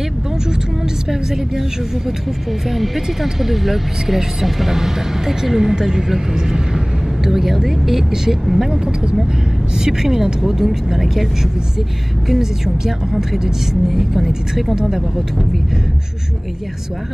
Et bonjour tout le monde, j'espère que vous allez bien. Je vous retrouve pour vous faire une petite intro de vlog puisque là je suis en train d'attaquer le montage du vlog que vous train de regarder et j'ai malencontreusement supprimé l'intro donc dans laquelle je vous disais que nous étions bien rentrés de Disney, qu'on était très content d'avoir retrouvé Chouchou hier soir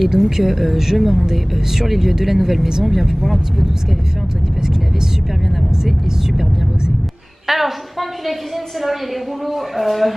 et donc euh, je me rendais euh, sur les lieux de la nouvelle maison bien pour voir un petit peu tout ce qu'avait fait Anthony parce qu'il avait super bien avancé et super bien bossé. Alors je vous prends depuis la cuisine, c'est là où il y a les rouleaux euh,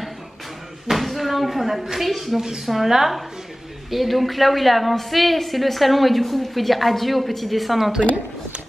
isolants qu'on a pris, donc ils sont là. Et donc là où il a avancé, c'est le salon et du coup vous pouvez dire adieu au petit dessin d'Anthony.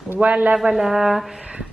Voilà, voilà.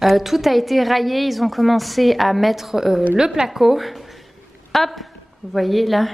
Euh, tout a été raillé, ils ont commencé à mettre euh, le placo. Hop, vous voyez là,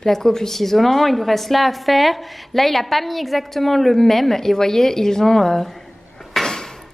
placo plus isolant, il lui reste là à faire. Là il n'a pas mis exactement le même et voyez. Euh,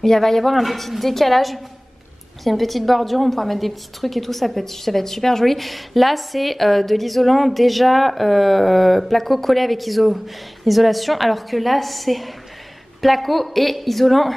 il va y avoir un petit décalage une petite bordure, on pourra mettre des petits trucs et tout, ça, peut être, ça va être super joli. Là, c'est euh, de l'isolant déjà euh, placo collé avec iso, isolation, alors que là, c'est placo et isolant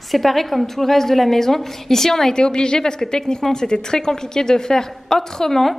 séparé comme tout le reste de la maison. Ici, on a été obligé parce que techniquement, c'était très compliqué de faire autrement.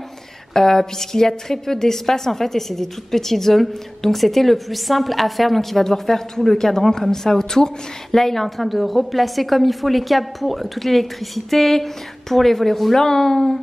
Euh, puisqu'il y a très peu d'espace en fait et c'est des toutes petites zones. Donc c'était le plus simple à faire. Donc il va devoir faire tout le cadran comme ça autour. Là il est en train de replacer comme il faut les câbles pour toute l'électricité, pour les volets roulants,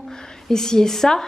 ici et ça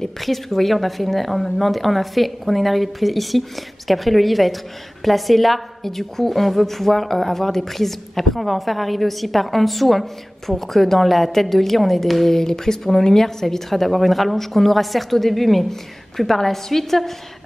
les prises, parce que vous voyez, on a fait, a demandé, on a fait qu'on ait une arrivée de prise ici, parce qu'après le lit va être placé là, et du coup, on veut pouvoir euh, avoir des prises. Après, on va en faire arriver aussi par en dessous, hein, pour que dans la tête de lit, on ait les prises pour nos lumières. Ça évitera d'avoir une rallonge qu'on aura certes au début, mais plus par la suite.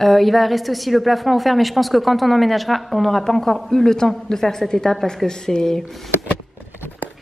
Euh, il va rester aussi le plafond offert, mais je pense que quand on emménagera, on n'aura pas encore eu le temps de faire cette étape, parce que c'est...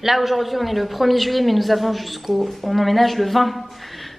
Là, aujourd'hui, on est le 1er juillet, mais nous avons jusqu'au... On emménage le 20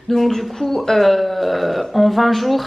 donc du coup, euh, en 20 jours,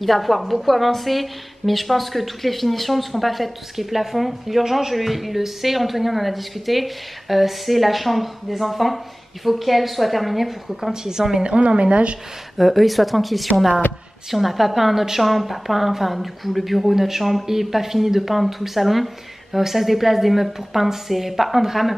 il va pouvoir beaucoup avancer, mais je pense que toutes les finitions ne seront pas faites, tout ce qui est plafond. L'urgence, je le sais, Anthony on en a discuté, euh, c'est la chambre des enfants. Il faut qu'elle soit terminée pour que quand ils on emménage, euh, eux ils soient tranquilles. Si on a si on n'a pas peint notre chambre, pas peint, enfin du coup le bureau, notre chambre et pas fini de peindre tout le salon, ça se déplace des meubles pour peindre, c'est pas un drame.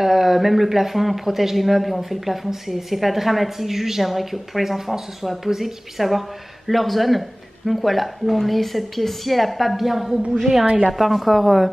Euh, même le plafond, on protège les meubles et on fait le plafond, c'est pas dramatique. Juste, j'aimerais que pour les enfants, ce soit posé, qu'ils puissent avoir leur zone. Donc voilà, où on est cette pièce-ci, elle a pas bien rebougé, hein, il a pas encore euh,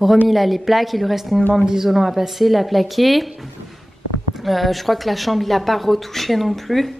remis là les plaques, il lui reste une bande d'isolant à passer, la plaquer. Euh, je crois que la chambre, il a pas retouché non plus.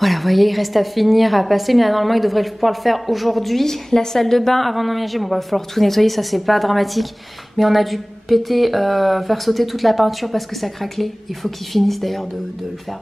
Voilà, vous voyez, il reste à finir, à passer, mais normalement, il devrait pouvoir le faire aujourd'hui. La salle de bain, avant d'emménager, bon, il va falloir tout nettoyer, ça, c'est pas dramatique. Mais on a dû péter, euh, faire sauter toute la peinture parce que ça craquelait. Il faut qu'il finisse d'ailleurs de, le faire.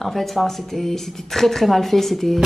En fait, c'était très très mal fait. C'était,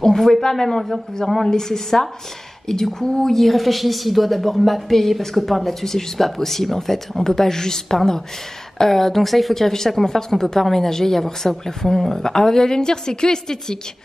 on pouvait pas même en vraiment laisser ça. Et du coup, il réfléchit s'il doit d'abord mapper parce que peindre là-dessus, c'est juste pas possible en fait. On peut pas juste peindre. Euh, donc ça, il faut qu'il réfléchisse à comment faire parce qu'on peut pas emménager et avoir ça au plafond. Euh, vous allez me dire, c'est que esthétique.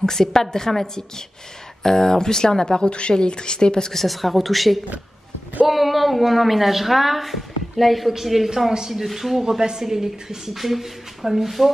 Donc c'est pas dramatique. Euh, en plus, là, on n'a pas retouché l'électricité parce que ça sera retouché au moment où on emménagera. Là, il faut qu'il ait le temps aussi de tout repasser l'électricité comme il faut.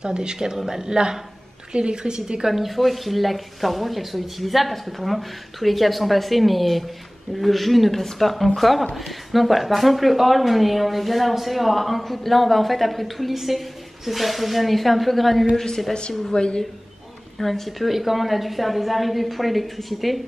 Attendez, je cadre mal. Là, toute l'électricité comme il faut et qu'il la... qu'elle soit utilisable parce que pour le moment, tous les câbles sont passés, mais le jus ne passe pas encore. Donc voilà, par contre le hall, on est, bien avancé. Là on va en fait après tout lisser, parce que ça faisait un effet un peu granuleux, je sais pas si vous voyez un petit peu. Et comme on a dû faire des arrivées pour l'électricité,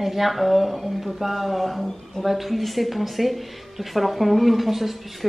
eh bien euh, on ne peut pas, euh, on va tout lisser, poncer. Donc il va falloir qu'on loue une ponceuse plus que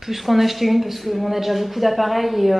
plus qu'on acheter une parce qu'on a déjà beaucoup d'appareils euh,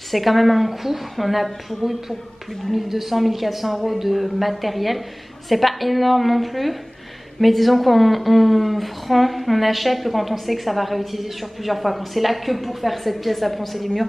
c'est quand même un coût. On a pour pour plus de 1200-1400 euros de matériel. C'est pas énorme non plus. Mais disons qu'on prend, on achète quand on sait que ça va réutiliser sur plusieurs fois. Quand c'est là que pour faire cette pièce à poncer les murs,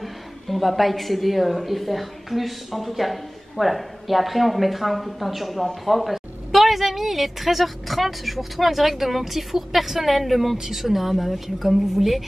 on va pas excéder euh, et faire plus en tout cas. Voilà. Et après on remettra un coup de peinture blanc propre. Bon les amis, il est 13h30, je vous retrouve en direct de mon petit four personnel, de mon petit sauna, comme vous voulez.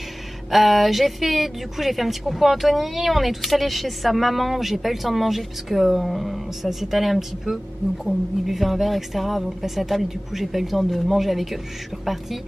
Euh, j'ai fait, du coup, j'ai fait un petit coucou à Anthony. On est tous allés chez sa maman. J'ai pas eu le temps de manger parce que euh, ça allé un petit peu. Donc, on, il buvait un verre, etc. avant de passer à table. Du coup, j'ai pas eu le temps de manger avec eux. Je suis repartie.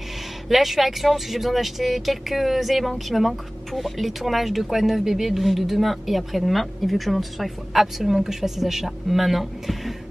Là, je suis à Action parce que j'ai besoin d'acheter quelques éléments qui me manquent pour les tournages de Quoi de neuf bébé, donc de demain et après-demain. Et vu que je monte ce soir, il faut absolument que je fasse les achats maintenant.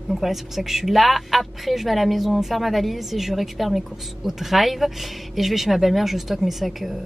Donc voilà, c'est pour ça que je suis là. Après, je vais à la maison faire ma valise et je récupère mes courses au drive. Et je vais chez ma belle-mère, je stocke mes sacs. Euh,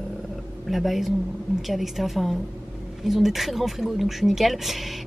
là-bas ils ont une cave etc. Enfin ils ont des très grands frigos, donc je suis nickel.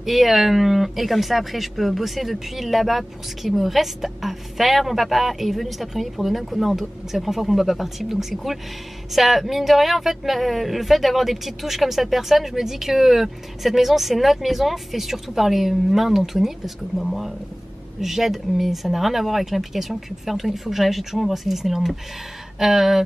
Et, euh, et comme ça, après, je peux bosser depuis là-bas pour ce qui me reste à faire. Mon papa est venu cet après-midi pour donner un coup de main en dos. Donc c'est la première fois que mon papa participe, donc c'est cool. Ça, mine de rien, en fait, le fait d'avoir des petites touches comme ça de personne, je me dis que cette maison, c'est notre maison, fait surtout par les mains d'Anthony, parce que bah, moi, j'aide, mais ça n'a rien à voir avec l'implication que fait Anthony. Il faut que j'aille, j'ai toujours embrassé Disneyland. Euh,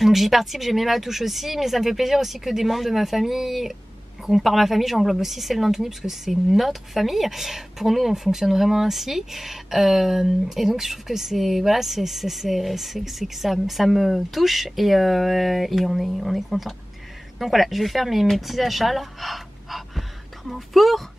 donc j'y participe, j'ai mis ma touche aussi, mais ça me fait plaisir aussi que des membres de ma famille, par ma famille j'englobe aussi celle d'Anthony parce que c'est notre famille. Pour nous on fonctionne vraiment ainsi. Euh, et donc je trouve que c'est voilà, c'est que ça, me touche et, euh, on est on content. Donc voilà, je vais faire mes, petits achats là. Comme un four?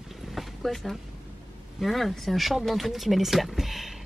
Quoi ça? Ah, C'est un short d'Anthony qui m'a laissé là.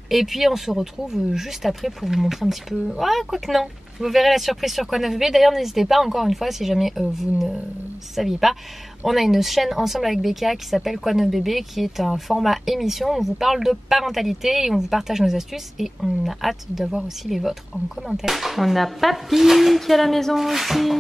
Et puis on se retrouve juste après pour vous montrer un petit peu. Ah, quoi que non, vous verrez la surprise sur Quoi 9 bébé. D'ailleurs, n'hésitez pas, encore une fois, si jamais euh, vous ne saviez pas, on a une chaîne ensemble avec Becca qui s'appelle Quoi 9 bébé, qui est un format émission. On vous parle de parentalité et on vous partage nos astuces. Et on a hâte d'avoir aussi les vôtres en commentaire. On a Papy qui est à la maison aussi.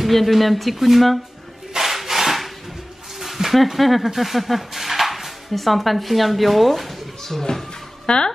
Il vient donner un petit coup de main. Ils sont en train de finir le bureau. Hein?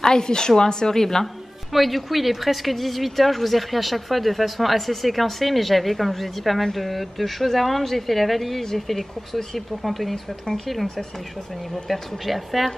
Ah, il fait chaud, hein, c'est horrible. Hein. Bon et du coup il est presque 18h, je vous ai repris à chaque fois de façon assez séquencée mais j'avais comme je vous ai dit pas mal de, choses à rendre. J'ai fait la valise, j'ai fait les courses aussi pour qu'Anthony soit tranquille donc ça c'est des choses au niveau perso que j'ai à faire.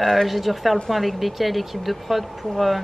Euh, j'ai dû refaire le point avec Becca et l'équipe de prod pour euh,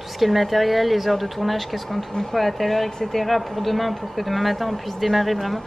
tout ce qui est le matériel, les heures de tournage, qu'est-ce qu'on tourne quoi à telle heure, etc. pour demain, pour que demain matin on puisse démarrer vraiment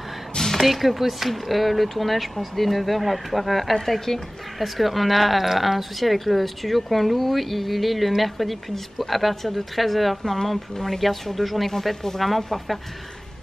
dès que possible euh, le tournage. Je pense dès 9h on va pouvoir euh, attaquer parce qu'on a euh, un souci avec le studio qu'on loue. Il est le mercredi plus dispo à partir de 13h. Normalement on, les garde sur deux journées complètes pour vraiment pouvoir faire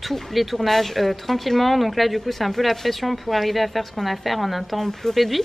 tous les tournages tranquillement. Donc là du coup c'est un peu la pression pour arriver à faire ce qu'on a à faire en un temps plus réduit.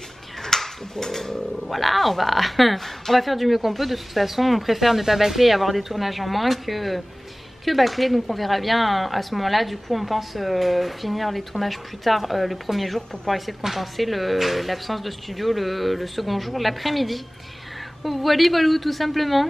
Donc voilà, on va, on va faire du mieux qu'on peut. De toute façon, on préfère ne pas bâcler et avoir des tournages en moins que, que bâcler. Donc on verra bien à ce moment-là. Du coup, on pense euh, finir les tournages plus tard euh, le premier jour pour pouvoir essayer de compenser l'absence de studio le, second jour, l'après-midi. Voilà, voilà, tout simplement.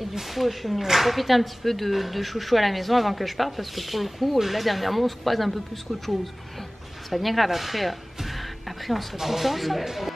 Et du coup, je suis venue profiter un petit peu de, chouchou à la maison avant que je parte parce que pour le coup, là dernièrement, on se croise un peu plus qu'autre chose. C'est pas bien grave, après, euh, après on se retrouve ensemble.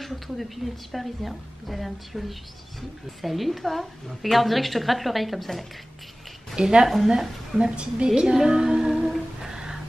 Je vous retrouve depuis mes petits parisiens. Vous avez un petit loli juste ici. Salut toi Regarde, on dirait que je te gratte l'oreille comme ça là. Et là, on a ma petite Becca.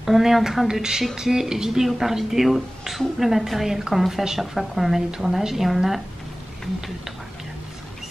On est en train de checker vidéo par vidéo tout le matériel comme on fait à chaque fois qu'on a les tournages. Et on a 1, 2, 3, 4, 5,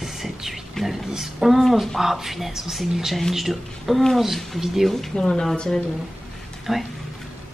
6, 7, 8, 9, 10, 11. Oh punaise, on s'est mis le challenge de 11 vidéos. on en a retiré deux. Ouais.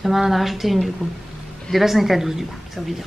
on en a rajouté une du coup. De base, on était à 12 du coup, ça veut dire.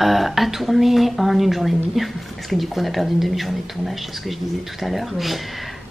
Euh, à tourner en une journée et demie, parce que du coup, on a perdu une demi-journée de tournage, c'est ce que je disais tout à l'heure.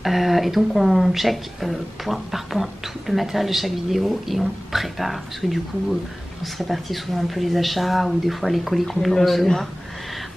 Euh, et donc, on check euh, point par point tout le matériel de chaque vidéo et on prépare, parce que du coup, on se répartit souvent un peu les achats ou des fois les colis qu'on peut recevoir.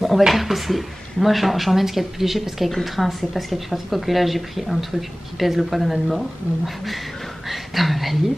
Bon, on va dire que c'est. Moi, j'emmène ce qu'il y a de plus léger parce qu'avec le train, c'est pas ce qu'il y a de plus pratique. Quoique là, j'ai pris un truc qui pèse le poids d'un âne mort dans ma valise.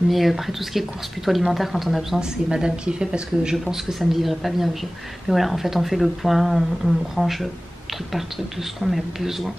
Mais après tout ce qui est course plutôt alimentaire quand on a besoin c'est madame qui fait parce que je pense que ça me vivrait pas bien vieux. Mais voilà en fait on fait le point, on, range truc par truc tout ce qu'on a besoin.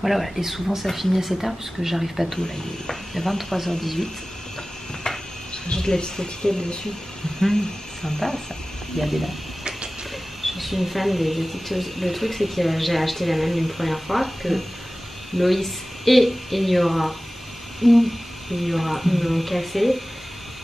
Voilà voilà et souvent ça finit assez tard puisque j'arrive pas tôt là il est 23h18. J'ajoute la petite étiquette dessus. Mhm. sympa ça. Il y a des là. Je suis une fan des étiquettes. Le truc c'est que j'ai acheté la même une première fois que Loïs et ou il y aura une cassée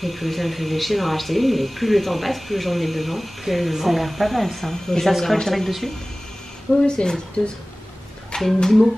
et que ça me fait déchirer d'en racheter une, mais plus le temps passe, plus j'en ai besoin, plus elle me manque. Ça a l'air pas mal ça. et ça scroll direct dessus? Oui, c'est une petite C'est une Dimo.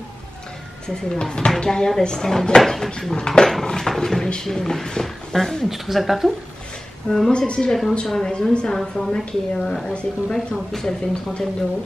Ça, c'est ma, carrière d'assistant de direction qui m'a enrichi. Hein, tu trouves ça partout? Euh, Moi, celle-ci, je la commande sur Amazon. C'est un format qui est euh, assez compact. En plus, elle fait une trentaine d'euros.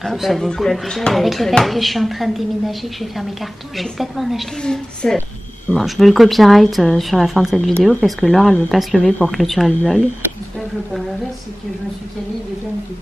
Ah, ça vaut la plus chère. Avec le fait que je suis en train de déménager, que je vais faire mes cartons, je vais peut-être m'en acheter une. Bon, je veux le copyright euh, sur la fin de cette vidéo parce que Laure elle veut pas se lever pour clôturer le vlog. J'espère que je parlerai, c'est que je me suis calée de fille.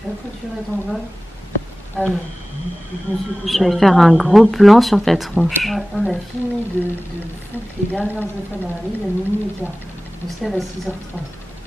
Tu as clôturé ton vlog Ah non. Je, me suis couchée Je vais faire un gros plan sur ta tronche. Ouais, on a fini de, de foutre les dernières affaires dans la ville à minuit et quart. On se lève à 6h30.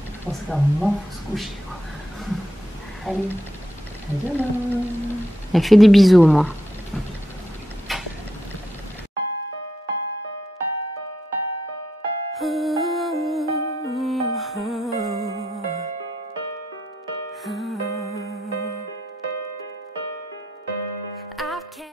Je pense qu'à un moment, il faut se coucher. Quoi. Allez, à demain. Elle fait des bisous au moins.